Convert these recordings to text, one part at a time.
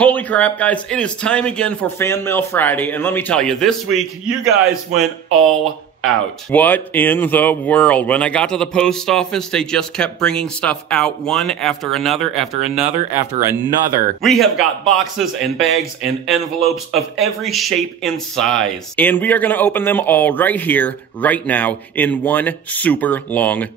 Holy crap, guys, it is time again for Fan Mail Friday, and let me tell you, this week, you guys went all out. What in the world? When I got to the post office, they just kept bringing stuff out one after another, after another, after another. We have got boxes and bags and envelopes of every shape and size. And we are going to open them all right here, right now, in one super long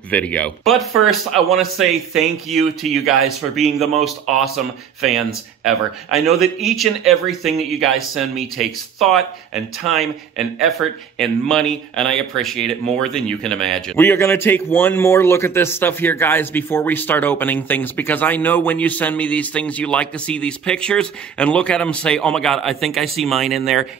video. But first, I want to say thank you to you guys for being the most awesome fans ever. I know that each and everything that you guys send me takes thought and time and effort and money, and I appreciate it more than you can imagine. We are going to take one more look at this stuff here, guys, before we start opening things, because I know when you send me these things, you like to see these pictures and look at them and say, oh my God, I think I see mine in there.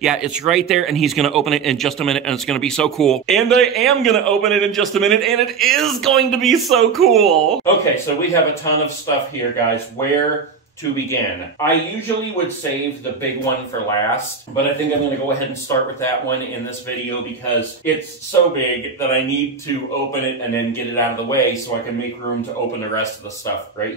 Yeah, it's right there, and he's going to open it in just a minute, and it's going to be so cool. And I am going to open it in just a minute, and it is going to be so cool. Okay, so we have a ton of stuff here, guys. Where to begin. I usually would save the big one for last, but I think I'm going to go ahead and start with that one in this video because it's so big that I need to open it and then get it out of the way so I can make room to open the rest of the stuff right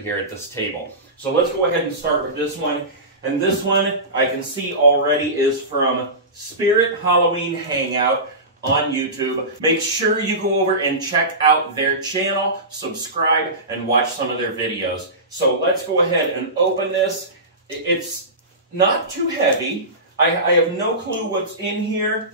here at this table. So let's go ahead and start with this one. And this one I can see already is from Spirit Halloween Hangout on YouTube. Make sure you go over and check out their channel, subscribe, and watch some of their videos. So let's go ahead and open this. It's not too heavy. I, I have no clue what's in here.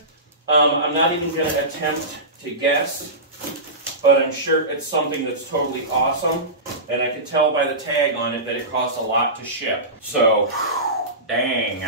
Um, I'm not even going to attempt to guess, but I'm sure it's something that's totally awesome. And I can tell by the tag on it that it costs a lot to ship. So, dang.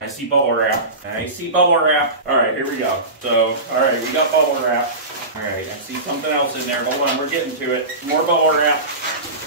I see bubble wrap. I see bubble wrap. All right, here we go. So, all right, we got bubble wrap. All right, I see something else in there. Hold on, we're getting to it. More bubble wrap.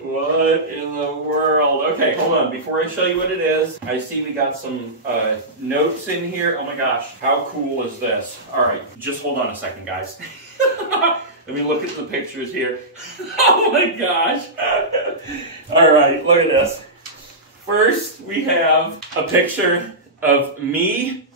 What in the world? Okay, hold on. Before I show you what it is, I see we got some uh, notes in here. Oh my gosh, how cool is this? All right, just hold on a second, guys. Let me look at the pictures here. oh my gosh. All right, look at this. First, we have a picture of me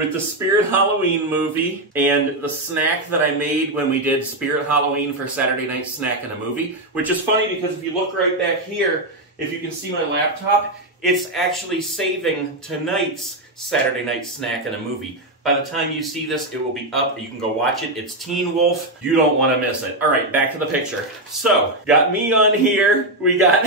with the Spirit Halloween movie and the snack that I made when we did Spirit Halloween for Saturday Night Snack in a Movie, which is funny because if you look right back here, if you can see my laptop, it's actually saving tonight's Saturday Night Snack in a Movie. By the time you see this, it will be up. You can go watch it. It's Teen Wolf. You don't want to miss it. All right, back to the picture. So, got me on here. We got...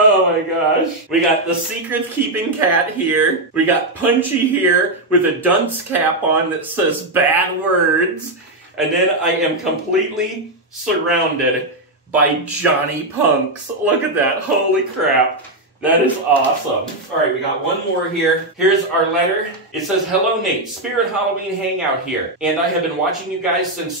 Oh my gosh. We got the secret keeping cat here. We got Punchy here with a dunce cap on that says bad words. And then I am completely surrounded by Johnny Punks. Look at that. Holy crap. That is awesome. All right, we got one more here. Here's our letter. It says, Hello, Nate. Spirit Halloween Hangout here. And I have been watching you guys since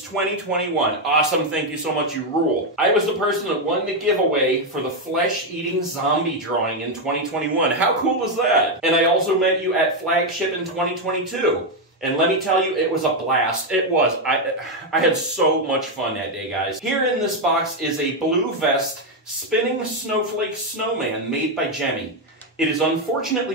2021. Awesome. Thank you so much. You rule. I was the person that won the giveaway for the flesh-eating zombie drawing in 2021. How cool was that? And I also met you at Flagship in 2022. And let me tell you, it was a blast. It was. I, I had so much fun that day, guys. Here in this box is a blue vest Spinning Snowflake Snowman made by Gemmy. It is unfortunately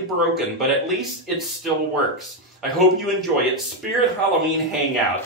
broken, but at least it still works. I hope you enjoy it. Spirit Halloween Hangout.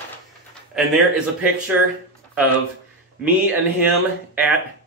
And there is a picture of me and him at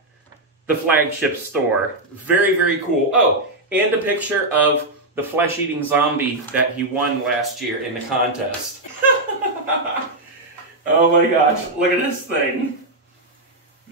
the flagship store. Very, very cool. Oh, and a picture of the flesh-eating zombie that he won last year in the contest. oh my gosh, look at this thing.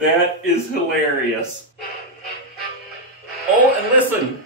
That is hilarious. Oh, and listen.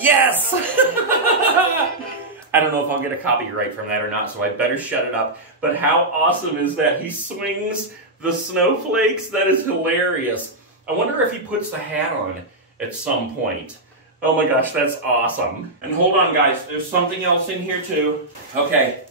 Yes! I don't know if I'll get a copyright from that or not, so I better shut it up. But how awesome is that? He swings the snowflakes. That is hilarious. I wonder if he puts the hat on at some point. Oh my gosh, that's awesome. And hold on, guys. There's something else in here, too. Okay,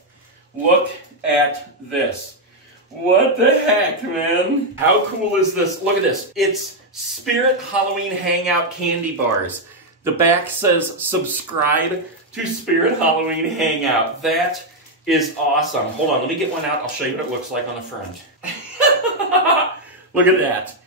Look at this. What the heck, man? How cool is this? Look at this. It's Spirit Halloween Hangout candy bars. The back says subscribe to Spirit Halloween Hangout. That is awesome. Hold on, let me get one out. I'll show you what it looks like on the front. Look at that.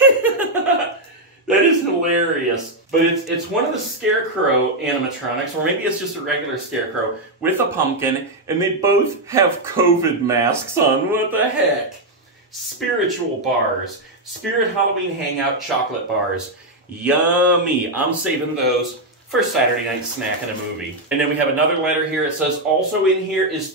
that is hilarious. But it's, it's one of the Scarecrow animatronics, or maybe it's just a regular Scarecrow, with a pumpkin, and they both have COVID masks on. What the heck? spiritual bars, Spirit Halloween Hangout chocolate bars. Yummy. I'm saving those for Saturday night snack and a movie. And then we have another letter here. It says, also in here is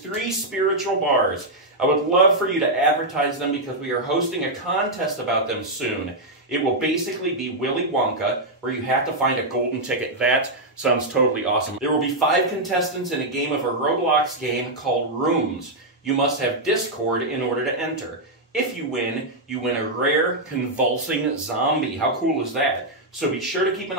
three spiritual bars. I would love for you to advertise them because we are hosting a contest about them soon. It will basically be Willy Wonka, where you have to find a golden ticket. That sounds totally awesome. There will be five contestants in a game of a Roblox game called Rooms. You must have Discord in order to enter. If you win, you win a rare convulsing zombie. How cool is that? So be sure to keep an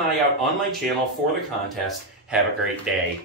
eye out on my channel for the contest. Have a great day.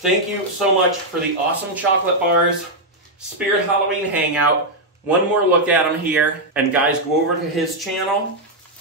Thank you so much for the awesome chocolate bars. Spirit Halloween Hangout. One more look at him here. And guys, go over to his channel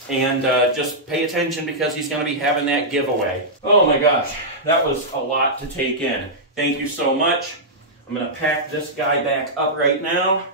and uh, just pay attention because he's going to be having that giveaway. Oh my gosh, that was a lot to take in. Thank you so much. I'm going to pack this guy back up right now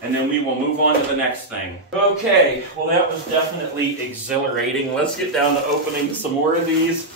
and then we will move on to the next thing. Okay, well that was definitely exhilarating. Let's get down to opening some more of these.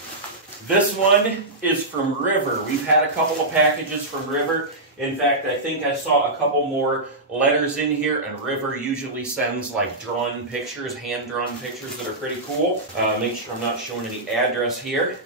This one is from River. We've had a couple of packages from River. In fact, I think I saw a couple more letters in here, and River usually sends like drawn pictures, hand-drawn pictures that are pretty cool. Uh, make sure I'm not showing any address here.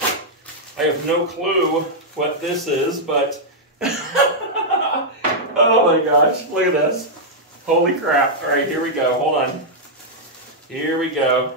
I have no clue what this is, but... oh my gosh, look at this. Holy crap. All right, here we go. Hold on. Here we go.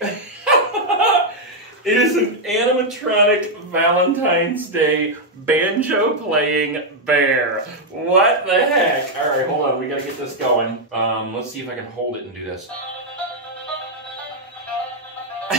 it is an animatronic Valentine's Day banjo playing bear. What the heck? All right, hold on. We got to get this going. Um, let's see if I can hold it and do this.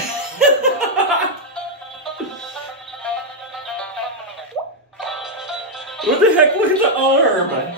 what the heck? Look at the arm.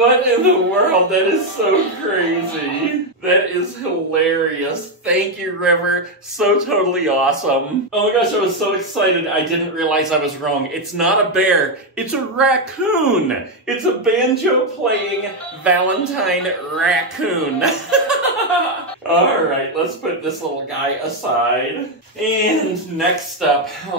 What in the world? That is so crazy. That is hilarious. Thank you, River. So totally awesome. Oh my gosh, I was so excited. I didn't realize I was wrong. It's not a bear. It's a raccoon. It's a banjo playing Valentine raccoon. All right, let's put this little guy aside. And next up, oh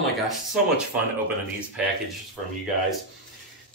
my gosh, so much fun opening these packages from you guys.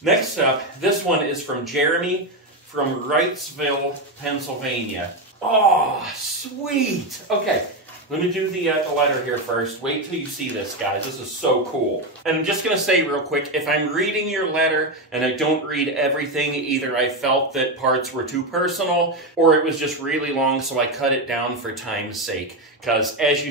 Next up, this one is from Jeremy from Wrightsville, Pennsylvania. Oh, sweet. Okay, let me do the, uh, the letter here first. Wait till you see this, guys. This is so cool. And I'm just going to say real quick, if I'm reading your letter and I don't read everything, either I felt that parts were too personal or it was just really long, so I cut it down for time's sake. Because as you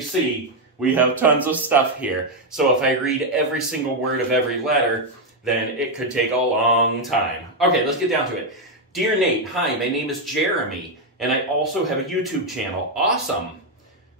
see, we have tons of stuff here. So if I read every single word of every letter, then it could take a long time. Okay, let's get down to it. Dear Nate, hi, my name is Jeremy, and I also have a YouTube channel. Awesome.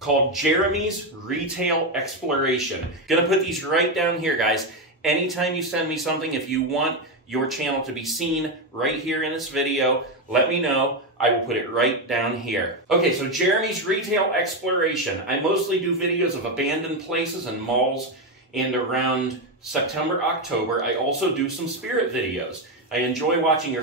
Called Jeremy's Retail Exploration. Gonna put these right down here, guys. Anytime you send me something, if you want your channel to be seen right here in this video, let me know. I will put it right down here. Okay, so Jeremy's Retail Exploration. I mostly do videos of abandoned places and malls and around September, October, I also do some spirit videos. I enjoy watching your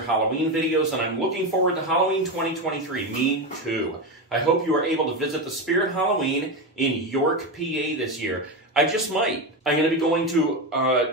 Halloween videos, and I'm looking forward to Halloween 2023. Me too. I hope you are able to visit the Spirit Halloween in York, PA this year. I just might. I'm going to be going to uh,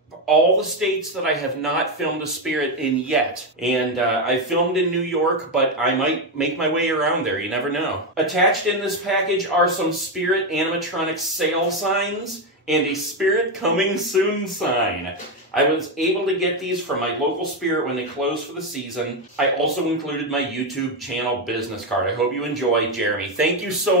all the states that I have not filmed a spirit in yet. And uh, I filmed in New York, but I might make my way around there. You never know. Attached in this package are some spirit animatronic sale signs and a Spirit Coming Soon sign. I was able to get these from my local Spirit when they closed for the season. I also included my YouTube channel business card. I hope you enjoy, Jeremy. Thank you so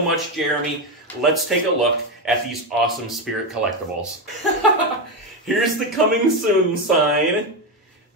much, Jeremy. Let's take a look at these awesome Spirit collectibles. Here's the Coming Soon sign.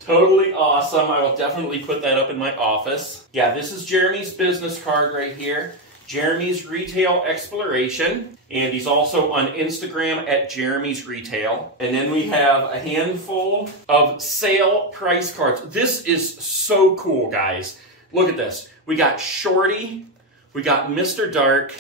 Totally awesome. I will definitely put that up in my office. Yeah, this is Jeremy's business card right here. Jeremy's Retail Exploration, and he's also on Instagram at Jeremy's Retail. And then we have a handful of sale price cards. This is so cool, guys. Look at this. We got Shorty, we got Mr. Dark,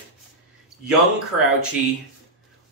Young Crouchy,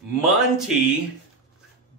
Monty,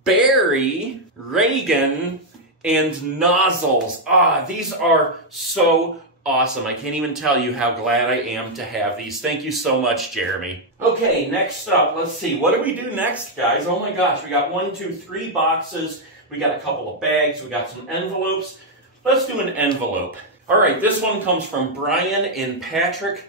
Barry, Regan, and Nozzles. Ah, these are so awesome. I can't even tell you how glad I am to have these. Thank you so much, Jeremy. Okay, next up, let's see. What do we do next, guys? Oh my gosh, we got one, two, three boxes We got a couple of bags. We got some envelopes. Let's do an envelope. All right, this one comes from Brian in Patrick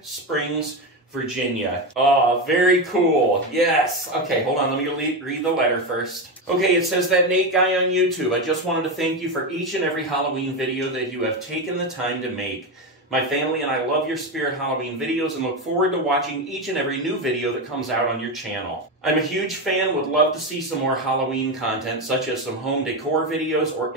Springs, Virginia. Oh, very cool. Yes. Okay, hold on. Let me read the letter first. Okay, it says that Nate guy on YouTube. I just wanted to thank you for each and every Halloween video that you have taken the time to make. My family and I love your Spirit Halloween videos and look forward to watching each and every new video that comes out on your channel. I'm a huge fan, would love to see some more Halloween content, such as some home decor videos or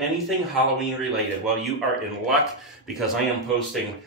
anything Halloween related. Well, you are in luck because I am posting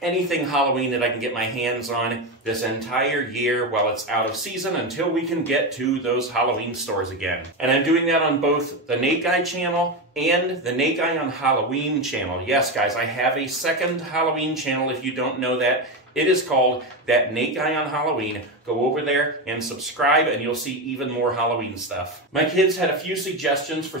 anything Halloween that I can get my hands on this entire year while it's out of season until we can get to those Halloween stores again. And I'm doing that on both the Nate Guy channel and the Nate Guy on Halloween channel. Yes, guys, I have a second Halloween channel if you don't know that. It is called That Nate Guy on Halloween. Go over there and subscribe and you'll see even more Halloween stuff. My kids had a few suggestions for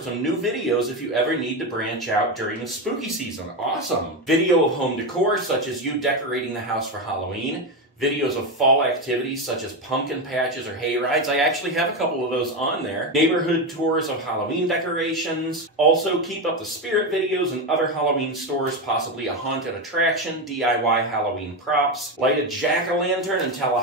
some new videos if you ever need to branch out during the spooky season. Awesome! Video of home decor such as you decorating the house for Halloween videos of fall activities such as pumpkin patches or hay rides. I actually have a couple of those on there. Neighborhood tours of Halloween decorations. Also, keep up the spirit videos and other Halloween stores, possibly a haunted attraction, DIY Halloween props. Light a jack-o'-lantern and tell a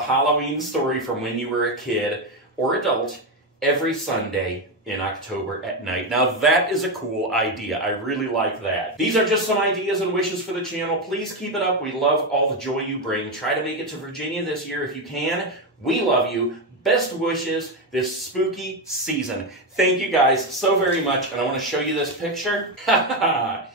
Halloween story from when you were a kid or adult every Sunday in October at night. Now that is a cool idea. I really like that. These are just some ideas and wishes for the channel. Please keep it up. We love all the joy you bring. Try to make it to Virginia this year if you can. We love you. Best wishes this spooky season. Thank you guys so very much. And I want to show you this picture.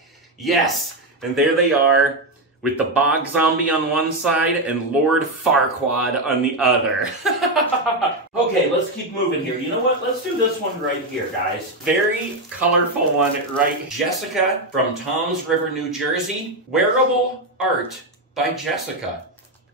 yes. And there they are with the bog zombie on one side and Lord Farquaad on the other. okay, let's keep moving here. You know what? Let's do this one right here, guys. Very colorful one right. Jessica from Toms River, New Jersey. Wearable art by Jessica.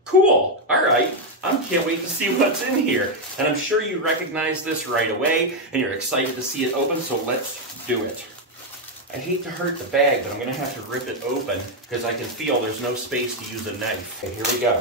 Cool. All right. I can't wait to see what's in here. And I'm sure you recognize this right away and you're excited to see it open, so let's do it. I hate to hurt the bag, but I'm going to have to rip it open because I can feel there's no space to use a knife. Okay, here we go.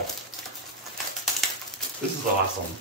This is awesome.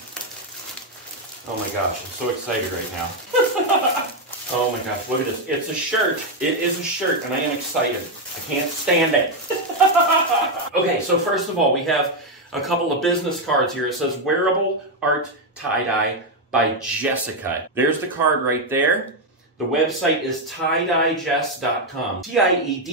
Oh my gosh, I'm so excited right now. oh my gosh, look at this. It's a shirt. It is a shirt, and I am excited. I can't stand it. okay, so first of all, we have a couple of business cards here. It says Wearable Art Tie-Dye by Jessica. There's the card right there. The website is tiedyeJess.com. T-I-E-D-Y-E-J-E-S-S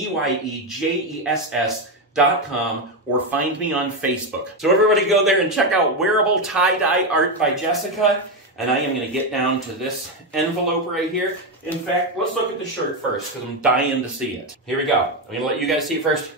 dot com or find me on Facebook. So everybody go there and check out Wearable Tie-Dye Art by Jessica. And I am going to get down to this envelope right here. In fact, let's look at the shirt first because I'm dying to see it. Here we go. I'm going to let you guys see it first.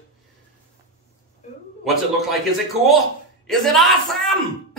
What's it look like? Is it cool? Is it awesome?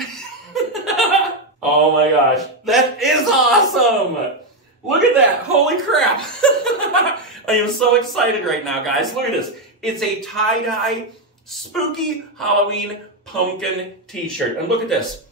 oh my gosh. That is awesome. Look at that. Holy crap. I am so excited right now, guys. Look at this. It's a tie-dye spooky Halloween pumpkin t-shirt. And look at this.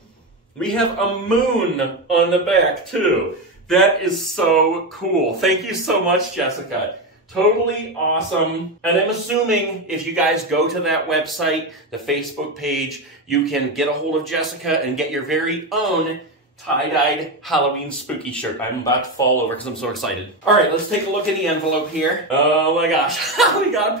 We have a moon on the back, too. That is so cool. Thank you so much, Jessica. Totally awesome. And I'm assuming if you guys go to that website, the Facebook page, you can get a hold of Jessica and get your very own tie-dyed Halloween spooky shirt. I'm about to fall over because I'm so excited. All right, let's take a look at the envelope here. Oh my gosh, we got a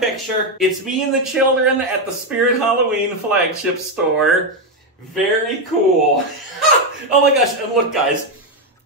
picture. It's me and the children at the Spirit Halloween flagship store. Very cool. oh my gosh, and look guys,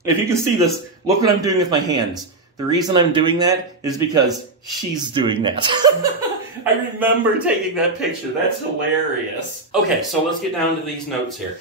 if you can see this, look what I'm doing with my hands. The reason I'm doing that is because she's doing that. I remember taking that picture. That's hilarious. Okay, so let's get down to these notes here.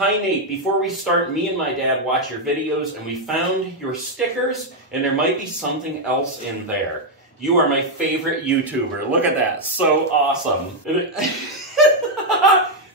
Hi Nate, before we start, me and my dad watch your videos and we found your stickers and there might be something else in there. You are my favorite YouTuber. Look at that. So awesome.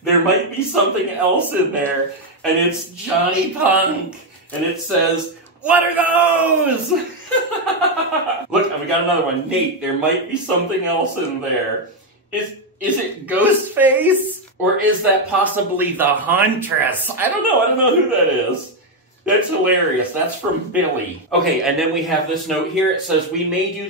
there might be something else in there and it's Johnny Punk and it says, what are those? Look, we got another one. Nate, there might be something else in there. Is, is it Ghostface? Or is that possibly the Huntress? I don't know. I don't know who that is. That's hilarious. That's from Billy. Okay, and then we have this note here. It says, We made you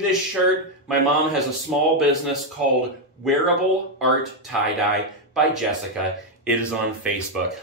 this shirt. My mom has a small business called Wearable Art Tie-Dye by Jessica. It is on Facebook.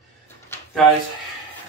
Guys,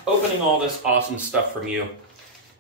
opening all this awesome stuff from you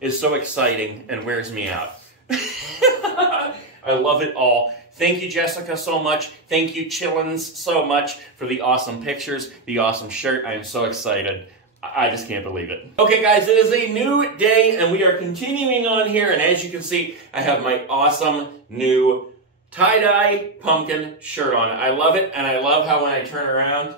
is so exciting and wears me out. I love it all. Thank you, Jessica, so much. Thank you, Chillins, so much for the awesome pictures, the awesome shirt. I am so excited. I just can't believe it. Okay, guys, it is a new day, and we are continuing on here. And as you can see, I have my awesome new tie-dye pumpkin shirt on. I love it, and I love how when I turn around,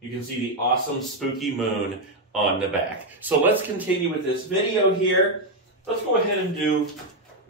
you can see the awesome spooky moon on the back. So let's continue with this video here. Let's go ahead and do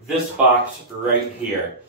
this box right here.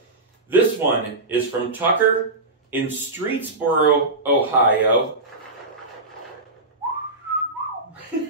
This one is from Tucker in Streetsboro, Ohio.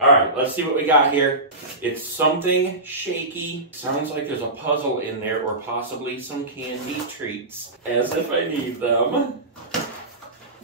All right, let's see what we got here. It's something shaky. Sounds like there's a puzzle in there or possibly some candy treats. As if I need them.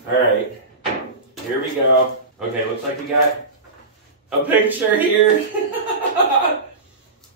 All right, here we go. Okay, looks like we got a picture here.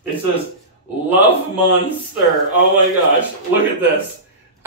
it says, Love Monster. Oh my gosh, look at this.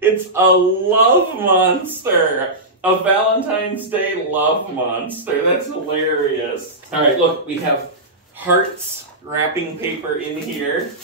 it's a love monster. A Valentine's Day love monster. That's hilarious. All right, look, we have hearts wrapping paper in here.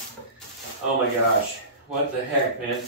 Oh my gosh. What the heck, man?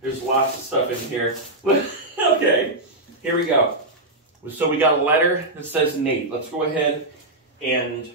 There's lots of stuff in here. okay, here we go. So we got a letter that says Nate. Let's go ahead and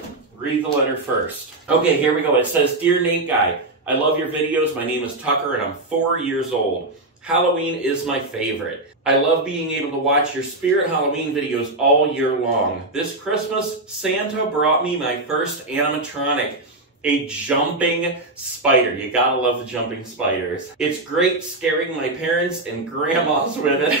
read the letter first. Okay, here we go. It says, Dear Nate Guy, I love your videos. My name is Tucker and I'm four years old. Halloween is my favorite. I love being able to watch your Spirit Halloween videos all year long. This Christmas, Santa brought me my first animatronic, a jumping spider. You gotta love the jumping spiders. It's great scaring my parents and grandmas with it.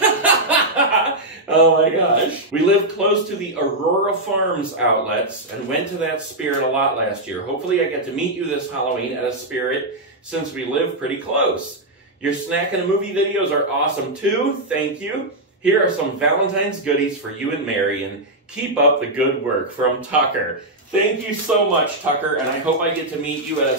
oh my gosh. We live close to the Aurora Farms outlets and went to that Spirit a lot last year. Hopefully I get to meet you this Halloween at a Spirit since we live pretty close. Your snack and movie videos are awesome too. Thank you. Here are some Valentine's goodies for you and Marion. Keep up the good work from Tucker. Thank you so much, Tucker, and I hope I get to meet you at a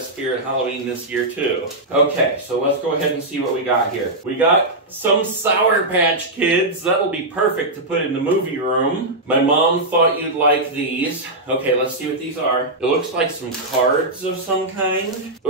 Spirit Halloween this year too. Okay, so let's go ahead and see what we got here. We got some Sour Patch Kids. That'll be perfect to put in the movie room. My mom thought you'd like these. Okay, let's see what these are. It looks like some cards of some kind.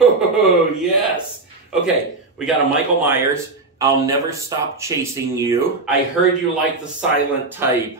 Oh, yes. Okay, we got a Michael Myers. I'll never stop chasing you. I heard you like the silent type.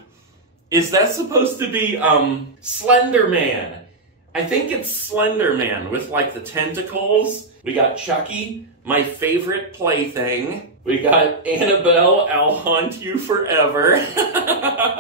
Is that supposed to be, um, Slender Man? I think it's Slender Man with like the tentacles. We got Chucky, my favorite plaything. We got Annabelle, I'll haunt you forever.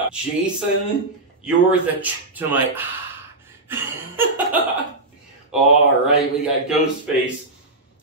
Jason, you're the ch to my All right, we got Ghostface.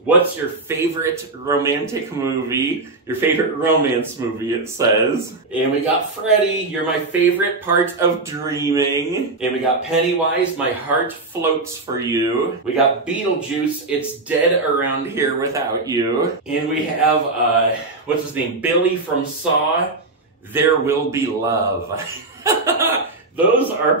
What's your favorite romantic movie? Your favorite romance movie, it says. And we got Freddy, you're my favorite part of dreaming. And we got Pennywise, my heart floats for you. We got Beetlejuice, it's dead around here without you. And we have, uh, what's his name? Billy from Saw, There Will Be Love. Those are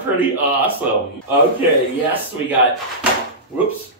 pretty awesome. Okay, yes, we got, whoops,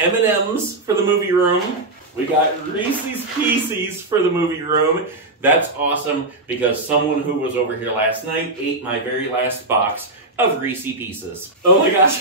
M&M's for the movie room. We got Reese's Pieces for the movie room. That's awesome because someone who was over here last night ate my very last box of Reese's Pieces. Oh my gosh.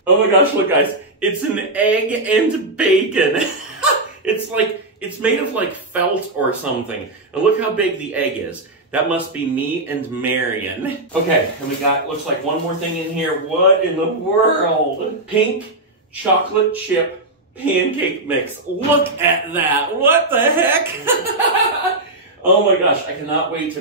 oh my gosh, look guys. It's an egg and bacon. it's like, it's made of like felt or something. And look how big the egg is. That must be me and Marion. Okay, and we got, looks like one more thing in here. What in the world? Pink chocolate chip pancake mix. Look at that. What the heck? oh my gosh, I cannot wait to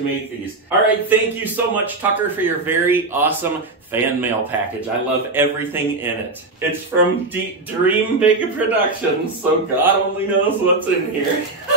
make these. All right, thank you so much, Tucker, for your very awesome fan mail package. I love everything in it. It's from D Dream Big Productions, so God only knows what's in here.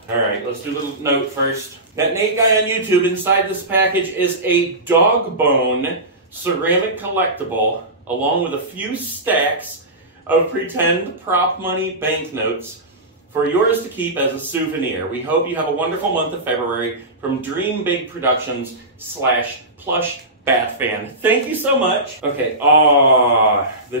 All right, let's do the note first. That Nate guy on YouTube, inside this package is a dog bone ceramic collectible, along with a few stacks of pretend prop money banknotes for yours to keep as a souvenir. We hope you have a wonderful month of February from Dream Big Productions slash plush bat fan. Thank you so much. Okay, ah, the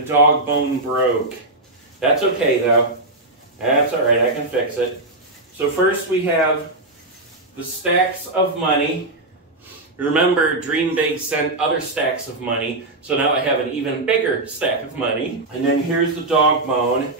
dog bone broke. That's okay though. That's all right, I can fix it. So first we have the stacks of money. Remember, Dream Big sent other stacks of money, so now I have an even bigger stack of money. And then here's the dog bone,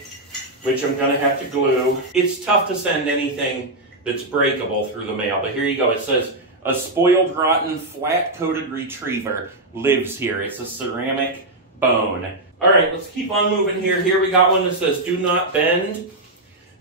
which I'm gonna have to glue. It's tough to send anything that's breakable through the mail, but here you go. It says, a spoiled, rotten, flat-coated retriever lives here. It's a ceramic bone. All right, let's keep on moving here. Here we got one that says, do not bend.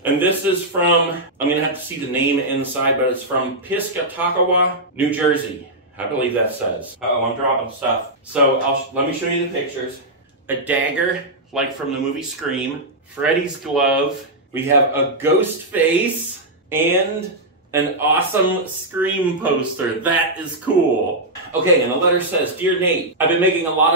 And this is from, I'm gonna have to see the name inside, but it's from Piscataway, New Jersey. I believe that says. Uh oh I'm dropping stuff. So I'll, let me show you the pictures. A dagger, like from the movie Scream. Freddy's glove. We have a ghost face and an awesome Scream poster. That is cool. Okay, and the letter says, Dear Nate, I've been making a lot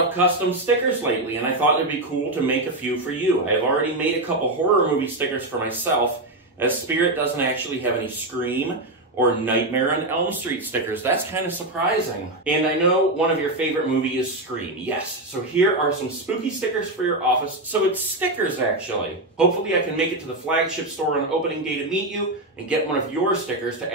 of custom stickers lately, and I thought it'd be cool to make a few for you. I have already made a couple horror movie stickers for myself, as Spirit doesn't actually have any Scream or Nightmare on Elm Street stickers. That's kind of surprising. And I know one of your favorite movie is Scream. Yes, so here are some spooky stickers for your office. So it's stickers, actually. Hopefully I can make it to the flagship store on opening day to meet you and get one of your stickers to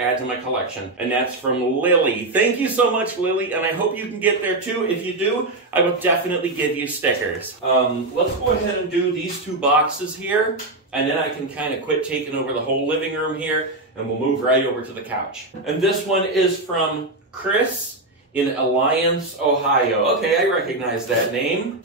add to my collection. And that's from Lily. Thank you so much, Lily, and I hope you can get there too. If you do, I will definitely give you stickers. Um, let's go ahead and do these two boxes here, and then I can kind of quit taking over the whole living room here and we'll move right over to the couch. And this one is from Chris in Alliance, Ohio. Okay, I recognize that name.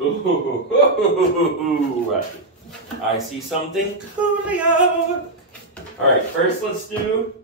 Ooh, I see something coolio. All right, first let's do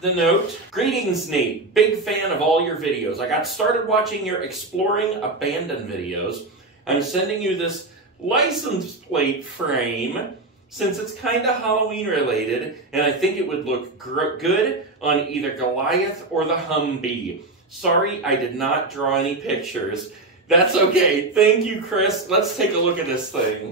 the note. Greetings, Nate. Big fan of all your videos. I got started watching your Exploring Abandoned videos. I'm sending you this license plate frame since it's kind of Halloween related, and I think it would look good on either Goliath or the Humvee. Sorry, I did not draw any pictures. That's okay. Thank you, Chris. Let's take a look at this thing.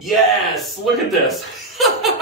Yes, look at this.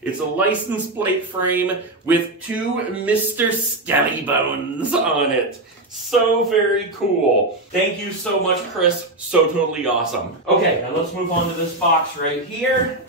it's a license plate frame with two Mr. Skelly Bones on it. So very cool. Thank you so much, Chris. So totally awesome. Okay, now let's move on to this box right here.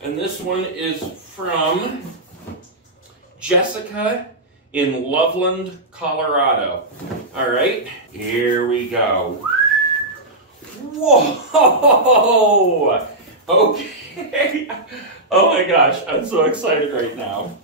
And this one is from Jessica in Loveland, Colorado. All right, here we go. Whoa! Okay. Oh my gosh, I'm so excited right now.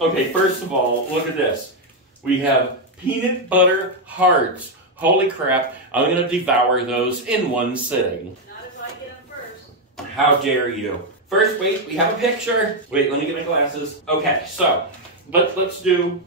Okay, first of all, look at this. We have peanut butter hearts. Holy crap, I'm going to devour those in one sitting. Not if I get them first. How dare you? First, wait, we have a picture. Wait, let me get my glasses. Okay, so let, let's do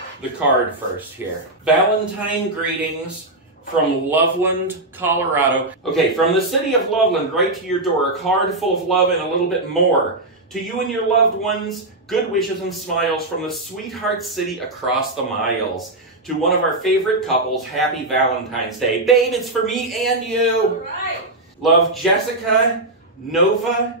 the card first here. Valentine greetings from Loveland, Colorado. Okay, from the city of Loveland right to your door, a card full of love and a little bit more. To you and your loved ones, good wishes and smiles from the sweetheart city across the miles. To one of our favorite couples, happy Valentine's Day. Babe, it's for me and you. All right. Love, Jessica, Nova,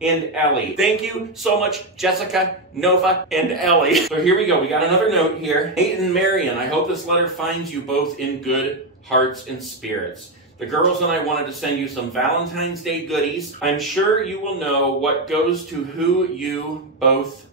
and Ellie. Thank you so much, Jessica, Nova, and Ellie. So here we go. We got another note here. Nate and Marion, I hope this letter finds you both in good hearts and spirits. The girls and I wanted to send you some Valentine's Day goodies. I'm sure you will know what goes to who you both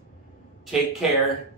take care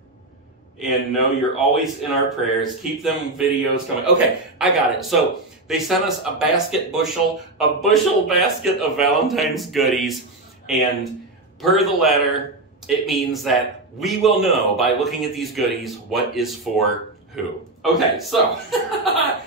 and know you're always in our prayers. Keep them videos coming. Okay, I got it. So they sent us a basket bushel, a bushel basket of Valentine's goodies. And per the letter, it means that we will know by looking at these goodies what is for who. Okay, so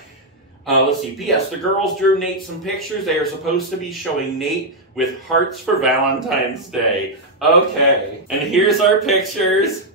uh, let's see. P.S. The girls drew Nate some pictures. They are supposed to be showing Nate with hearts for Valentine's Day. Okay, and here's our pictures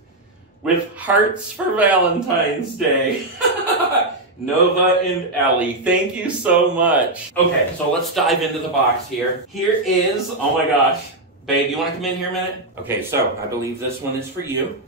with hearts for Valentine's Day. Nova and Ellie, thank you so much. Okay, so let's dive into the box here. Here is, oh my gosh, babe, you want to come in here a minute? Okay, so I believe this one is for you.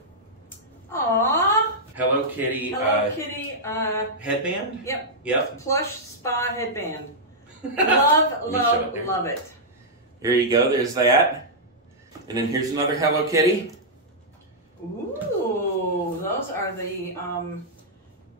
Aww. Hello Kitty. Hello uh, Kitty. Uh, Headband? yep. Yep. Plush spa headband. Love, Let me show it love, love it. Here you go, there's that. And then here's another Hello Kitty. Ooh, those are the um,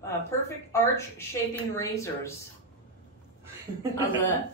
uh, perfect arch shaping razors. On the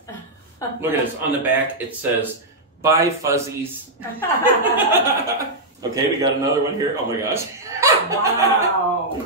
Look at this. On the back it says, Bye Fuzzies. okay, we got another one here. Oh my gosh. wow.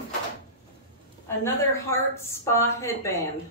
Another heart spa headband.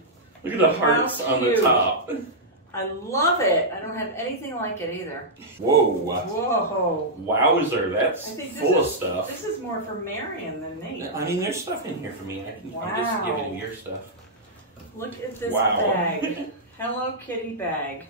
Look at the hearts on the top. I love it. I don't have anything like it either. Whoa. Whoa. Wowzer, that's I think this full of stuff. This is more for Marion than Nate. I mean, there's stuff in here for me. I can, I'm just Wow. giving you your stuff. Look at this Wow. bag. Hello Kitty bag.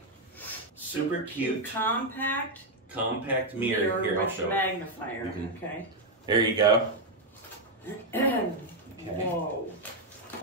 Super cute, Compact compact mirror. Here, I'll show. magnifier. Mhm. Okay. There you go. Whoa.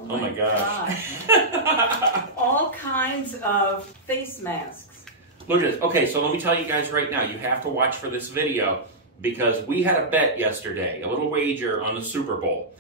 Oh my gosh. All kinds of face masks. Look at this. Okay, so let me tell you guys right now, you have to watch for this video because we had a bet yesterday, a little wager on the Super Bowl.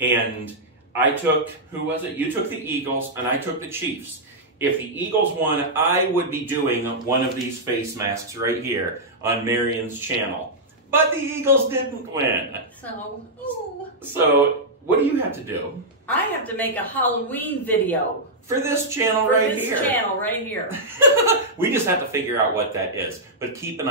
And I took, who was it? You took the Eagles and I took the Chiefs. If the Eagles won, I would be doing one of these face masks right here on Marion's channel. But the Eagles didn't win. So, ooh. So, what do you have to do? I have to make a Halloween video For this channel for right this here. channel right here. we just have to figure out what that is. But keep an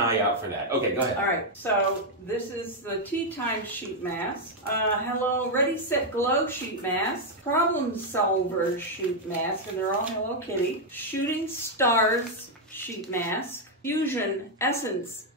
eye out for that. Okay, go ahead. All right, so this is the tea time sheet mask. Uh, hello, Ready Set Glow sheet mask. Problem Solver sheet mask, and they're all Hello Kitty. Shooting Stars sheet mask. Fusion Essence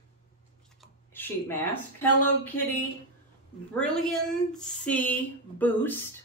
sheet mask. Hello Kitty Brilliancy Boost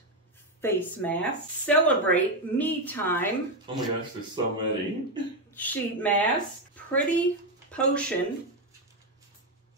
face mask. Celebrate Me Time Oh my gosh, there's so many. sheet mask, pretty potion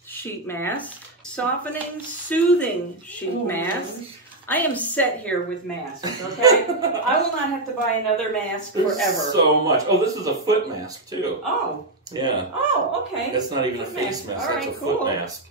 sheet mask, softening, soothing sheet oh mask. I am set here with masks, okay? I will not have to buy another mask There's forever. so much. Oh, this is a foot mask too. oh, Yeah. oh, okay. That's not even a face mask. mask. All That's a right, foot mask.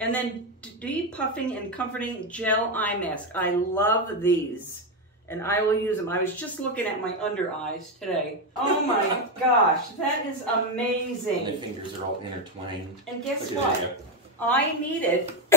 And then deep puffing and comforting gel eye mask. I love these. And I will use them. I was just looking at my under eyes today. Oh my gosh, that is amazing. My fingers are all intertwined. And guess Look what? I needed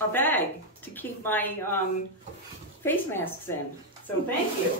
a bag to keep my um, face masks in. So thank you.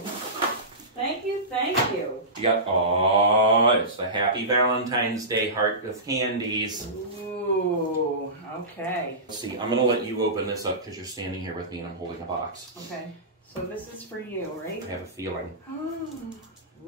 Thank you, thank you. You got oh, it's a happy Valentine's Day heart with candies. Ooh, okay. Let's see, I'm gonna let you open this up because you're standing here with me and I'm holding a box. Okay. So this is for you, right? I have a feeling. Oh.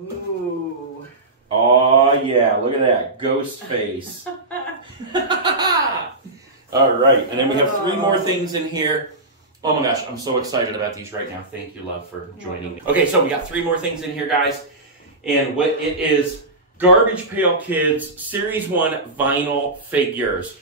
Ooh. Oh yeah, look at that ghost face. All right, and then we have three more oh. things in here. Oh my gosh, I'm so excited about these right now. Thank you, love, for joining me. Okay, so we got three more things in here, guys. And what it is Garbage Pail Kids Series 1 vinyl figures.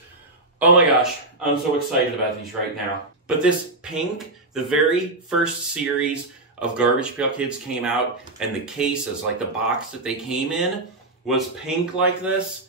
Oh my gosh, I'm so excited about these right now. But this pink, the very first series of Garbage Pail Kids came out, and the cases, like the box that they came in, was pink like this.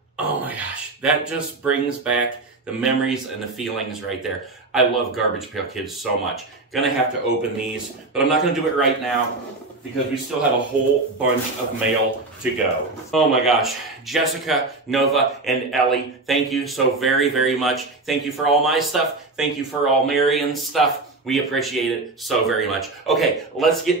Oh my gosh, that just brings back the memories and the feelings right there. I love Garbage Pail Kids so much. Gonna have to open these, but I'm not gonna do it right now because we still have a whole bunch of mail to go. Oh my gosh, Jessica, Nova, and Ellie, thank you so very, very much. Thank you for all my stuff. Thank you for all Marion's stuff. We appreciate it so very much. Okay, let's get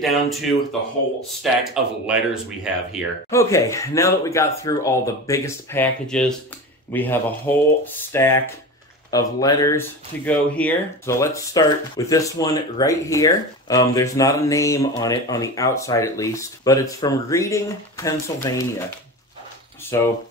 down to the whole stack of letters we have here. Okay, now that we got through all the biggest packages, we have a whole stack of letters to go here. So let's start with this one right here. Um, there's not a name on it, on the outside at least, but it's from Reading, Pennsylvania. So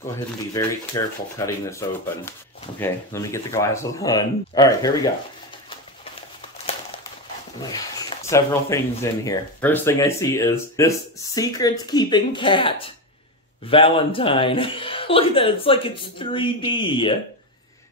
go ahead and be very careful cutting this open. Okay, let me get the glasses on. All right, here we go. Several things in here. First thing I see is this secret keeping cat. Valentine. Look at that, it's like it's 3D.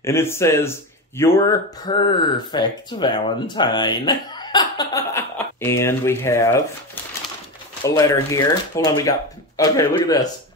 And it says, You're perfect, Valentine. and we have a letter here. Hold on, we got. Okay, look at this.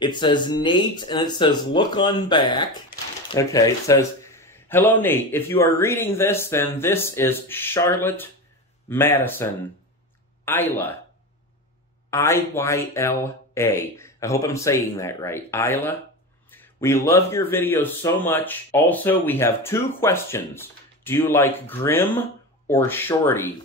It says Nate, and it says look on back. Okay, it says, Hello, Nate. If you are reading this, then this is Charlotte Madison. Isla. I Y L A. I hope I'm saying that right. Isla. We love your videos so much. Also, we have two questions. Do you like Grim or Shorty?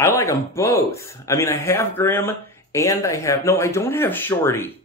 I like them both. I mean, I have Grim and I have... No, I don't have Shorty.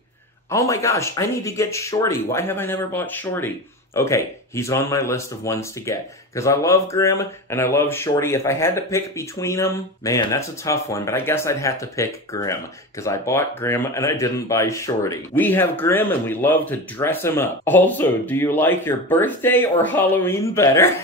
Oh my gosh, I need to get Shorty. Why have I never bought Shorty? Okay, he's on my list of ones to get. Because I love Grim and I love Shorty. If I had to pick between them, man, that's a tough one. But I guess I'd have to pick Grim. Because I bought Grim and I didn't buy Shorty. We have Grim and we love to dress him up. Also, do you like your birthday or Halloween better?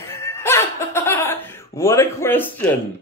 what a question.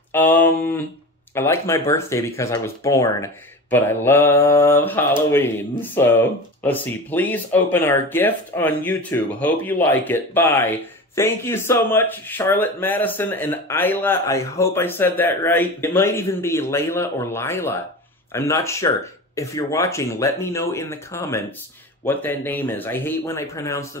Um, I like my birthday because I was born but I love Halloween. So let's see. Please open our gift on YouTube. Hope you like it. Bye. Thank you so much, Charlotte Madison and Isla. I hope I said that right. It might even be Layla or Lila. I'm not sure. If you're watching, let me know in the comments what that name is. I hate when I pronounce the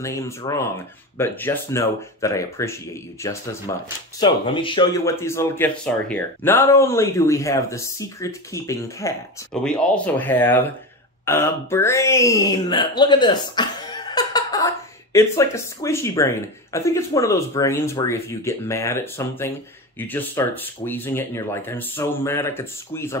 names wrong, but just know that I appreciate you just as much. So, let me show you what these little gifts are here. Not only do we have the secret-keeping cat, but we also have a brain. Look at this. it's like a squishy brain. I think it's one of those brains where if you get mad at something, you just start squeezing it and you're like, I'm so mad I could squeeze a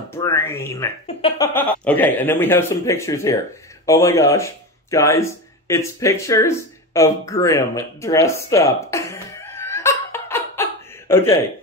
brain. okay, and then we have some pictures here. Oh my gosh, Guys, it's pictures of Grim dressed up. okay,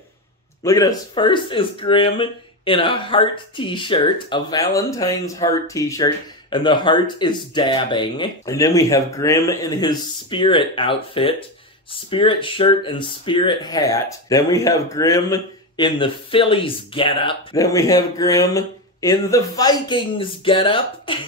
look at this. First is Grim in a heart t-shirt, a Valentine's heart t-shirt, and the heart is dabbing. And then we have Grim in his spirit outfit, spirit shirt and spirit hat. Then we have Grim in the Phillies getup. Then we have Grim in the Vikings getup.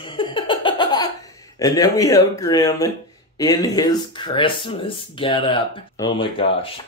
And then we have Grim in his Christmas getup. Oh my gosh.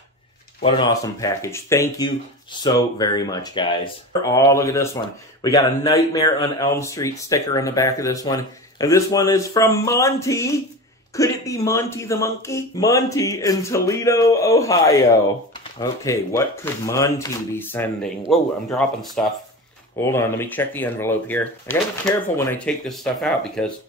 What an awesome package. Thank you so very much, guys. Oh, look at this one. We got a Nightmare on Elm Street sticker on the back of this one. And this one is from Monty. Could it be Monty the Monkey? Monty in Toledo, Ohio. Okay, what could Monty be sending? Whoa, I'm dropping stuff. Hold on, let me check the envelope here. I gotta be careful when I take this stuff out because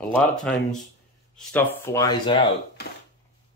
a lot of times stuff flies out.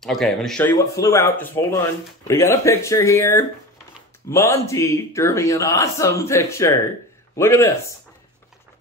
Okay, I'm going to show you what flew out. Just hold on. We got a picture here. Monty drew me an awesome picture. Look at this.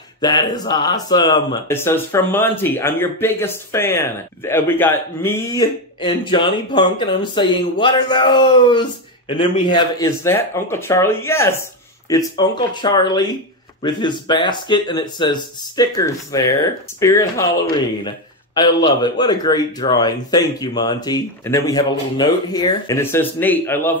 that is awesome. It says, from Monty, I'm your biggest fan. We got me and Johnny Punk, and I'm saying, what are those? And then we have, is that Uncle Charlie? Yes, it's Uncle Charlie with his basket and it says stickers there. Spirit Halloween. I love it. What a great drawing. Thank you, Monty. And then we have a little note here, and it says, Nate, I love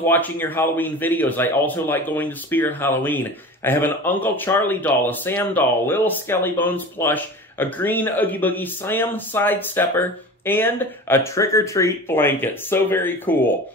watching your Halloween videos. I also like going to Spirit Halloween. I have an Uncle Charlie doll, a Sam doll, little Skelly Bones plush, a green Oogie Boogie Sam sidestepper, and a trick-or-treat blanket. So very cool.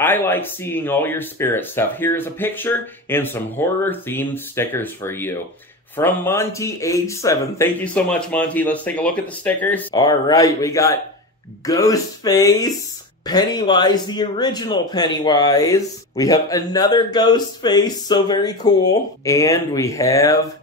I like seeing all your spirit stuff. Here is a picture and some horror-themed stickers for you. From Monty, age 7. Thank you so much, Monty. Let's take a look at the stickers. All right, we got Ghostface, Pennywise, the original Pennywise. We have another Ghostface, so very cool. And we have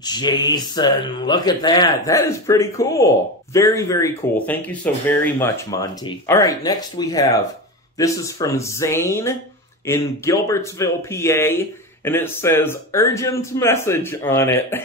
Jason. Look at that. That is pretty cool. Very, very cool. Thank you so very much, Monty. All right, next we have this is from Zane in Gilbertsville, PA, and it says urgent message on it.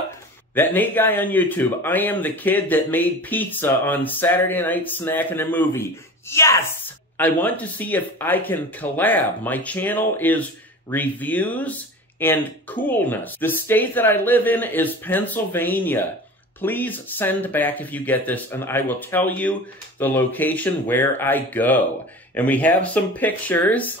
that Nate guy on YouTube, I am the kid that made pizza on Saturday Night Snack in a movie. Yes! I want to see if I can collab. My channel is reviews and coolness. The state that I live in is Pennsylvania. Please send back if you get this, and I will tell you the location where I go. And we have some pictures.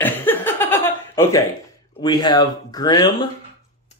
okay, we have Grim,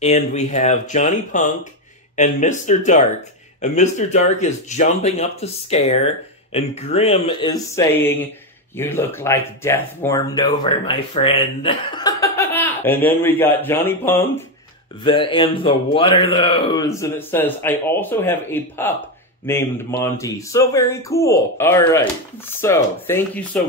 and we have Johnny Punk, and Mr. Dark. And Mr. Dark is jumping up to scare, and Grim is saying, You look like death warmed over, my friend. and then we got Johnny Punk, the and the what are those? And it says, I also have a pup named Monty. So very cool. All right. So thank you so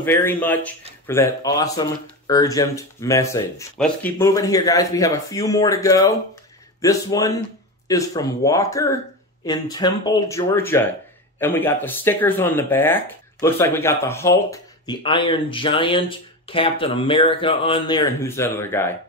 very much for that awesome urgent message. Let's keep moving here, guys. We have a few more to go. This one is from Walker in Temple, Georgia. And we got the stickers on the back. Looks like we got the Hulk, the Iron Giant, Captain America on there. And who's that other guy?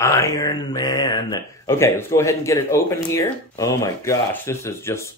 Iron Man. Okay, let's go ahead and get it open here. Oh my gosh, this is just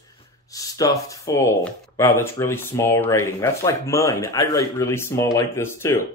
stuffed full. Wow, that's really small writing. That's like mine. I write really small like this too.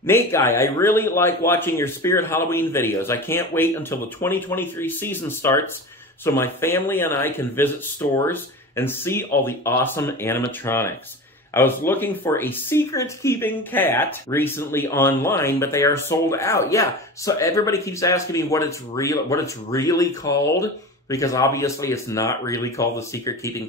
Nate Guy, I really like watching your Spirit Halloween videos. I can't wait until the 2023 season starts so my family and I can visit stores and see all the awesome animatronics. I was looking for a secret-keeping cat recently online, but they are sold out. Yeah, so everybody keeps asking me what it's real, what it's really called, because obviously it's not really called the secret-keeping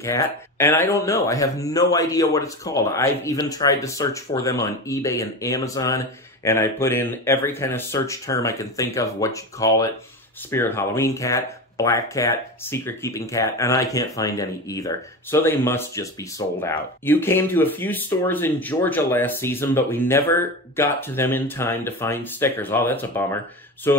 cat. And I don't know. I have no idea what it's called. I've even tried to search for them on eBay and Amazon, and I put in every kind of search term I can think of, what you call it, Spirit Halloween cat, black cat, secret keeping cat, and I can't find any either. So they must just be sold out. You came to a few stores in Georgia last season, but we never got to them in time to find stickers. Oh, that's a bummer. So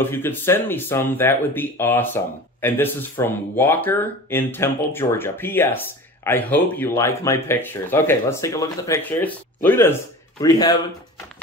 if you could send me some, that would be awesome. And this is from Walker in Temple, Georgia. P.S. I hope you like my pictures. Okay, let's take a look at the pictures. Look at this. We have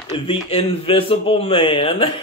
the Invisible Man.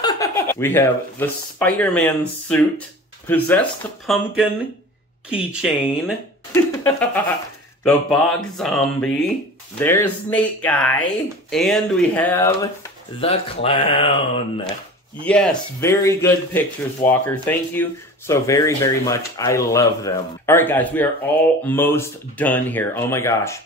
we have the Spider-Man suit possessed pumpkin keychain, the bog zombie, there's Nate Guy, and we have the clown. Yes, very good pictures, Walker. Thank you so very, very much. I love them. All right, guys, we are almost done here. Oh my gosh.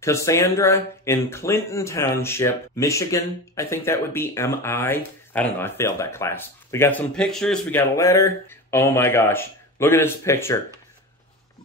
Cassandra in Clinton Township, Michigan. I think that would be M-I. I don't know. I failed that class. We got some pictures. We got a letter. Oh my gosh. Look at this picture.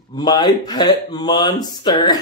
My pet monster.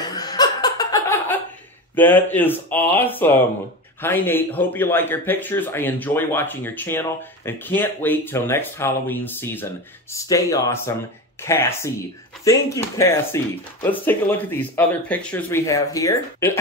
that is awesome. Hi, Nate. Hope you like your pictures. I enjoy watching your channel and can't wait till next Halloween season. Stay awesome. Cassie. Thank you, Cassie. Let's take a look at these other pictures we have here.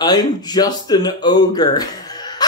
I'm just an ogre.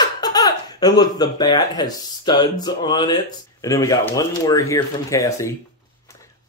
and look, the bat has studs on it. And then we got one more here from Cassie.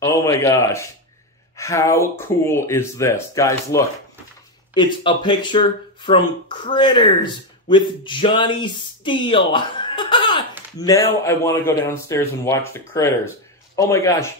Oh my gosh. How cool is this? Guys, look. It's a picture from Critters with Johnny Steele. now I want to go downstairs and watch the Critters. Oh my gosh.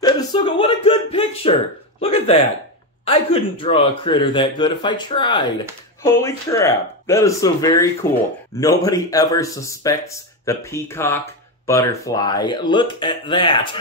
That is so good. What a good picture. Look at that. I couldn't draw a critter that good if I tried. Holy crap. That is so very cool. Nobody ever suspects the peacock butterfly. Look at that.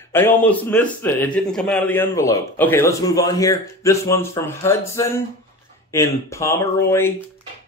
I almost missed it. It didn't come out of the envelope. Okay, let's move on here. This one's from Hudson in Pomeroy,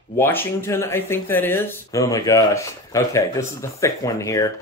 Washington, I think that is. Oh my gosh. Okay, this is the thick one here.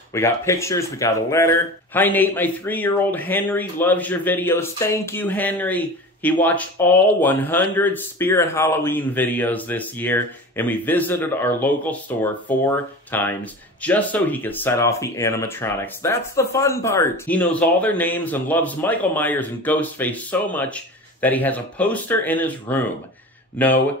We got pictures, we got a letter. Hi Nate, my three-year-old Henry loves your videos. Thank you, Henry. He watched all 100 Spirit Halloween videos this year, and we visited our local store four times just so he could set off the animatronics. That's the fun part. He knows all their names and loves Michael Myers and Ghostface so much that he has a poster in his room. No,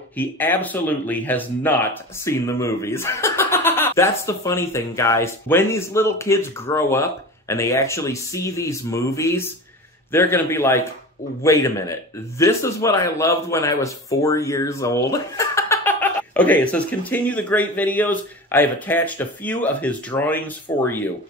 he absolutely has not seen the movies. That's the funny thing, guys. When these little kids grow up and they actually see these movies, they're going to be like, wait a minute, this is what I loved when I was four years old. okay, it says continue the great videos. I have attached a few of his drawings for you.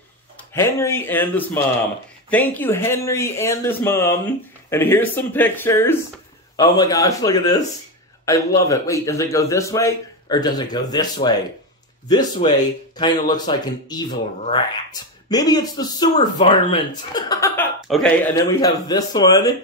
Henry and his mom. Thank you, Henry and his mom. And here's some pictures. Oh my gosh, look at this. I love it. Wait, does it go this way or does it go this way? This way kind of looks like an evil rat. Maybe it's the sewer varmint. okay, and then we have this one.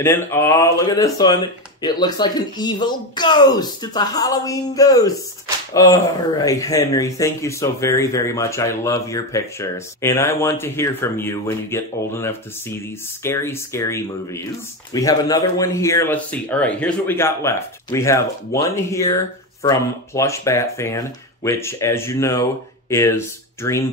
And then, oh, look at this one. It looks like an evil ghost. It's a Halloween ghost. All right, Henry, thank you so very, very much. I love your pictures. And I want to hear from you when you get old enough to see these scary, scary movies. We have another one here. Let's see. All right, here's what we got left. We have one here from Plush Bat Fan, which, as you know, is Dream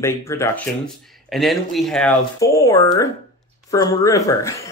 Big Productions. And then we have four from River.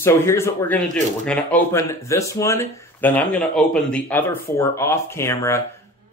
So here's what we're going to do. We're going to open this one, then I'm going to open the other four off camera,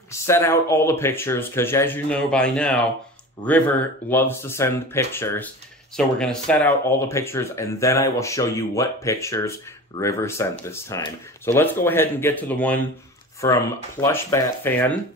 set out all the pictures, because as you know by now, River loves to send pictures. So we're going to set out all the pictures, and then I will show you what pictures River sent this time. So let's go ahead and get to the one from Plush Bat Fan.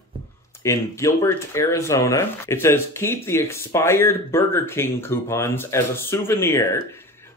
in Gilbert, Arizona. It says, keep the expired Burger King coupons as a souvenir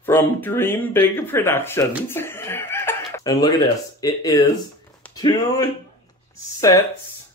from Dream Big Productions. and look at this. It is two sets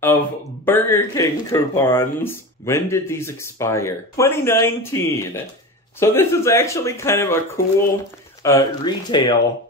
of Burger King coupons. When did these expire? 2019. So this is actually kind of a cool uh, retail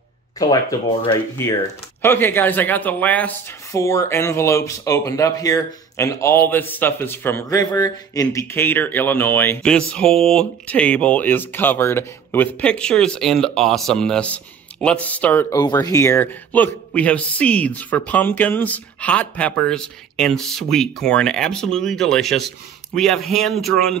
collectible right here. Okay, guys, I got the last four envelopes opened up here, and all this stuff is from River in Decatur, Illinois. This whole table is covered with pictures and awesomeness. Let's start over here. Look, we have seeds for pumpkins, hot peppers, and sweet corn. Absolutely delicious. We have hand-drawn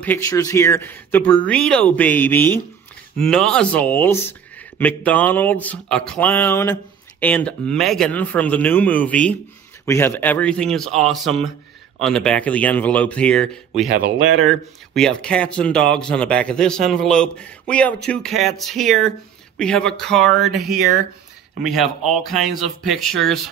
pictures here. The Burrito Baby, nozzles, McDonald's, a clown, and Megan from the new movie. We have Everything is Awesome on the back of the envelope here. We have a letter. We have cats and dogs on the back of this envelope. We have two cats here. We have a card here. And we have all kinds of pictures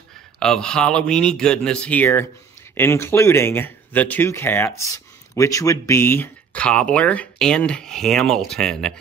of Halloweeny goodness here, including the two cats, which would be Cobbler and Hamilton.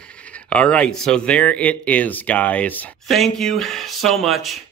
All right, so there it is, guys. Thank you so much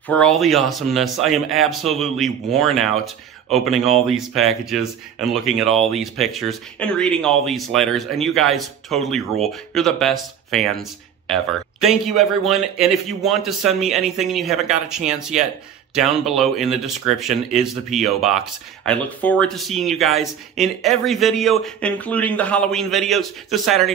for all the awesomeness. I am absolutely worn out opening all these packages and looking at all these pictures and reading all these letters, and you guys totally rule. You're the best fans ever. Thank you, everyone, and if you want to send me anything and you haven't got a chance yet, down below in the description is the P.O. Box. I look forward to seeing you guys in every video, including the Halloween videos, the Saturday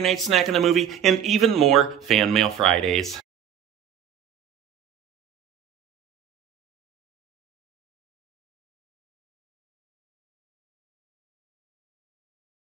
Night Snack in the Movie, and even more Fan Mail Fridays.